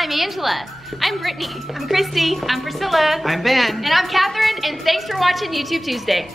I'm Angela. I'm Brittany. I'm Christy. I'm Priscilla. I'm Ben. And I'm Catherine, and thanks for watching YouTube Tuesday.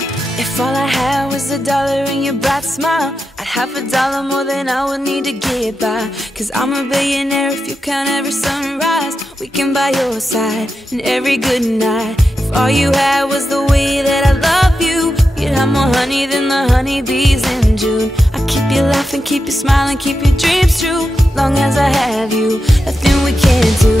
If all I had was a dollar and your bright smile I'd a dollar more than I would need to get by. Cause I'm a billionaire if you count every sunrise We can buy your side and every good night. If all you had was the way that I love you You'd have more honey than the honeybees in June. I keep you laughing, keep you smiling, keep your dreams true Long as I have you, nothing we can't do.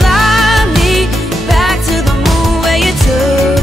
Fly me back to the moon where you took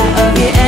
of your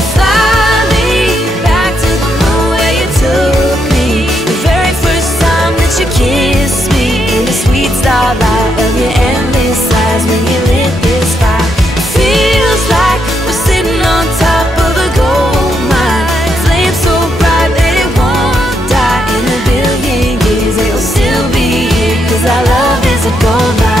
love is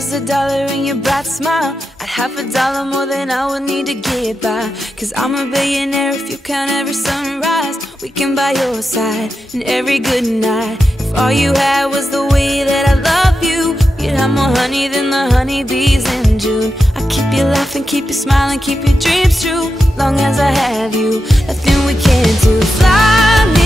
was a dollar in your bright smile. I'd have a dollar more than I would need to get by. Cause I'm a billionaire if you count every sunrise. We can buy your side and every good night. If all you had was the way that I love you You'd have more honey than the honeybees in June. I keep you laughing, keep you smiling, keep your dreams true Long as I have you, nothing we can't do. Fly me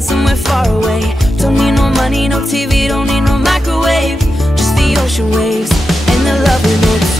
sand somewhere far away. Don't need no money, no TV, don't need no microwave. Just the ocean waves and the love we